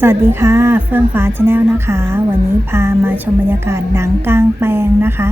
สวัสดีค่ะ เฟื่องฟ้าชาแนลนะคะ วันนี้พามาชมบรรยากาศหนังกลางแปลงนะคะ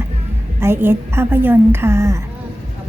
IS ภาพยนตร์ค่ะ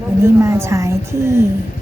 วันนี้มาฉายที่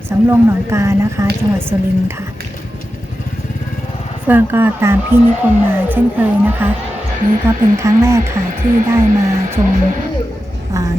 สำโรงหนองกานะคะ จังหวัดสุรินทร์ค่ะ เฟื่องก็ตามพี่นิคมมาเช่นเคยนะคะ นี่ก็เป็นครั้งแรกค่ะที่ได้มาชม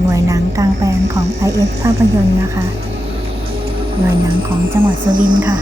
หน่วยหนังกลางแปลงของ IS ภาพยนตร์นะคะ หน่วยหนังของจังหวัดสุรินทร์ค่ะ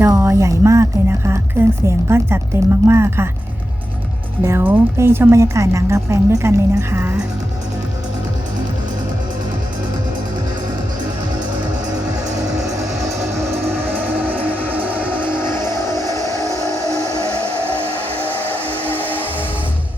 จอใหญ่มากเลยนะคะ เครื่องเสียงก็จัดเต็มมากๆค่ะ เดี๋ยวไปชมบรรยากาศหนังกลาแปงด้วยกันเลยนะคะ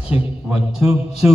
เช็ควันทูชู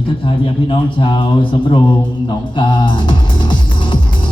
สวัสดีทักทายไปยังพี่น้องชาวสำโรงหนองกา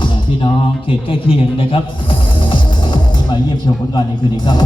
และพี่น้องเขตใกล้เคียงนะครับที่มาเยี่ยมชมผลงานในคืนนี้ครับ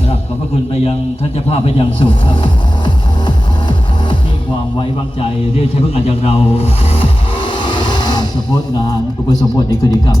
กราบขอบพระคุณไปยังท่านเจ้าภาพเป็นอย่างสูงครับที่ความไว้วางใจเรียกใช้ผลงานอย่างเราสปอร์งานอุปสมบทในคืนนี้ครับ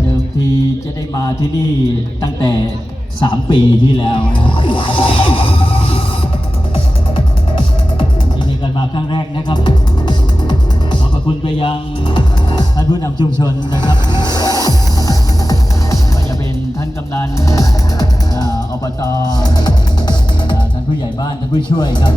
เดิมทีจะได้มาที่นี่ตั้งแต่ 3ปีที่แล้วนะที่นี่กันมาครั้งแรกนะครับ ขอบคุณไปยังท่านผู้นำชุมชนนะครับไม่จะเป็นท่านกำนันออบตอท่านผู้ใหญ่บ้านท่านผู้ช่วยครับ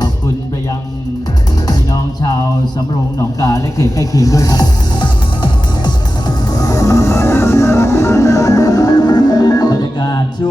ขอบคุณไปยังพี่น้องชาวสำโรงหนองกาและเขตใกล้เคียงด้วยครับ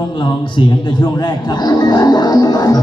วงลองเสียงในช่วงแรกครับ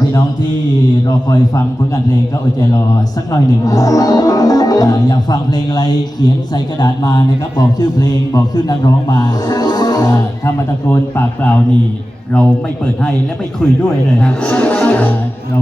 พี่น้องที่รอคอยฟังผลงานเพลงก็อดใจรอสักหน่อยหนึ่งนะครับอ่าอยากฟังเพลงอะไรเขียนใส่กระดาษมานะครับบอกชื่อเพลงบอกชื่อนักร้องมาถ้ามาตะโกนปากเปล่านี่เราไม่เปิดให้และไม่คุยด้วยเลยนะเรา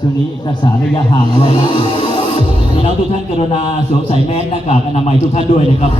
ช่วงนี้รักษาระยะห่างเอาไว้นะพี่น้องทุกท่านกรุณาสวมใส่แมสหน้ากากอนามัยทุกท่านด้วยนะครับ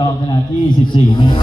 จอขนาดที่14เมตร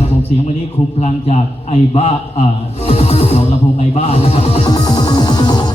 ระบบเสียงวันนี้คุมพลังจากไอบ้าอ่าของลำโพงไอบ้านะครับ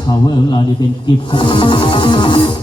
คาเวอร์ของเรานี่เป็นกิฟต์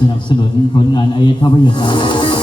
สนับสนุนผลงานไอเอสภาพยนตร์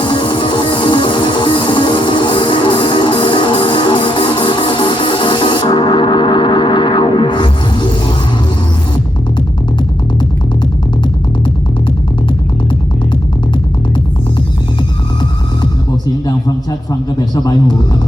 ชัดฟังกันแบบสบายหูครับ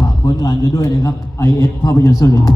ฝากผลงานกันด้วยนะครับ IS ภาพยนตร์สุรินทร์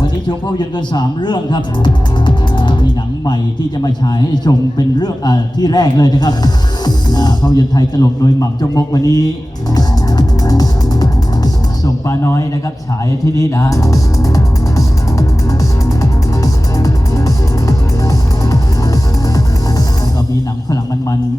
วันนี้ชมภาพยนตร์กันสามเรื่องครับ มีหนังใหม่ที่จะมาฉายให้ชมเป็นเรื่องอที่แรกเลยนะครับภาพยนตร์ไทยตลกโดยหม่ำจงมกวันนี้ส่งปลาน้อยนะครับฉายที่นี่นะ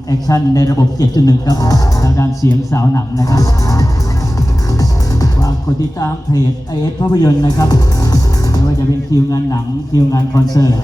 แอคชั่นในระบบ 7.1 ครับทางด้านเสียงสาวหนังนะครับฝากกดติดตามเพจ IS ภาพยนตร์นะครับไม่ว่าจะเป็นคิวงานหนังคิวงานคอนเสิร์ต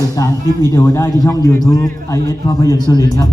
ติดตามคลิปวิดีโอได้ที่ช่อง YouTube IS ภาพยนตร์สุรินทร์ครับ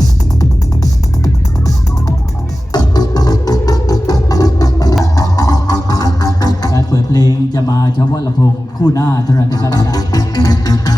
การเปิดเพลงจะมาเฉพาะลำโพงคู่หน้าเท่านั้นนะครับ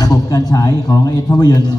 ระบบการฉายของ IS ภาพยนตร์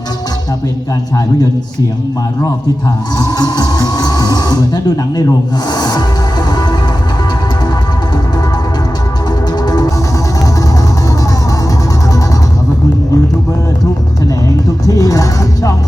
จะเป็นการฉายภาพยนตร์เสียงมารอบทิศทางเหมือนถ้าดูหนังในโรงครับขอบคุณยูทูบเบอร์ทุกแขนงทุกที่และทุกช่อง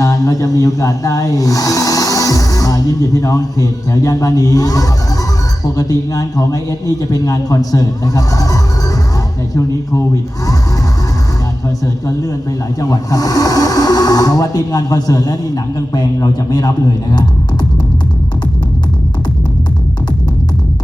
นานๆเราจะมีโอกาสได้มาเยี่ยมเยียนพี่น้องเขตแถวย่านบ้านนี้นะครับ ปกติงานของ i อนี่จะเป็นงานคอนเสิร์ตนะครับ แต่ช่วงนี้โควิด งานคอนเสิร์ตก็เลื่อนไปหลายจังหวัดครับ เพราะว่าทีมงานคอนเสิร์ตและนี่หนังกลางแปลงเราจะไม่รับเลยนะครับ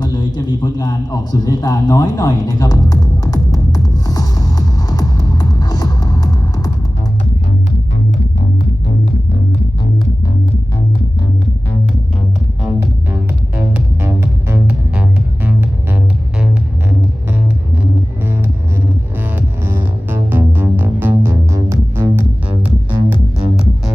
ก็เลยจะมีผลงานออกสู่สายตาน้อยหน่อยนะครับ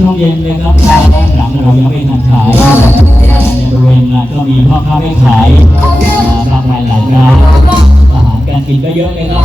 ช่วงเย็นเลยครับหลังเรายังไม่ทันขายในบริเวณงานก็มีพ่อค้าแม่ขายอ่ามากมายหลายร้านอาหารการกินก็เยอะเลยครับ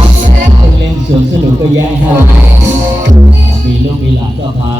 เครื่องเล่นสวนสนุกก็แยะให้มีลูกมีหลานก็พา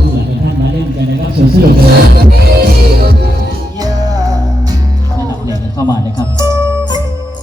ลูกหลานท่านมาเล่นกันนะครับสวนสนุกเลยนะครับเด็กเข้ามานะครับ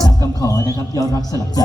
ตามคำขอนะครับยอดรักสลักใจ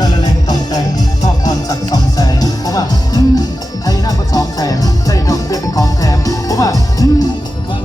กระเลงต่องแต่งชอบพรสักสองแสงผมอะไทยหน้าก็สองแสงใส่ดอกเบี้ยเป็นของแถมผมอะ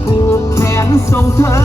ผูกแขนส่งเธอ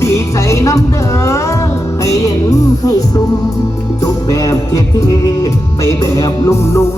ดีใจน้ำเด้อให้เห็นให้ซุ่มจบแบบเท่ๆไปแบบนุ่ม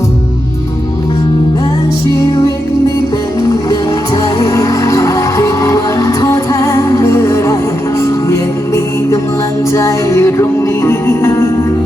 ๆแม้ชีวิตไม่เป็นดังใจหากผิดหวังท้อแท้เมื่อไรยังมีกำลังใจอยู่ตรงนี้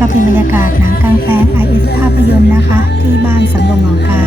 ก็เป็นบรรยากาศหนังกลางแปลง IS ภาพยนตร์นะคะ ที่บ้านสำโรงหนองกา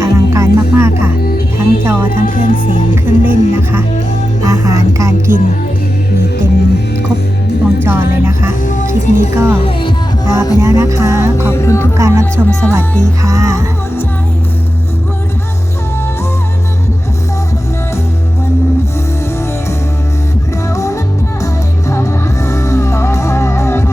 อลังการมากๆค่ะ ทั้งจอทั้งเครื่องเสียงเครื่องเล่นนะคะ อาหารการกิน มีเต็มครบวงจรเลยนะคะ คลิปนี้ก็ลาไปแล้วนะคะ ขอบคุณทุกการรับชมสวัสดีค่ะ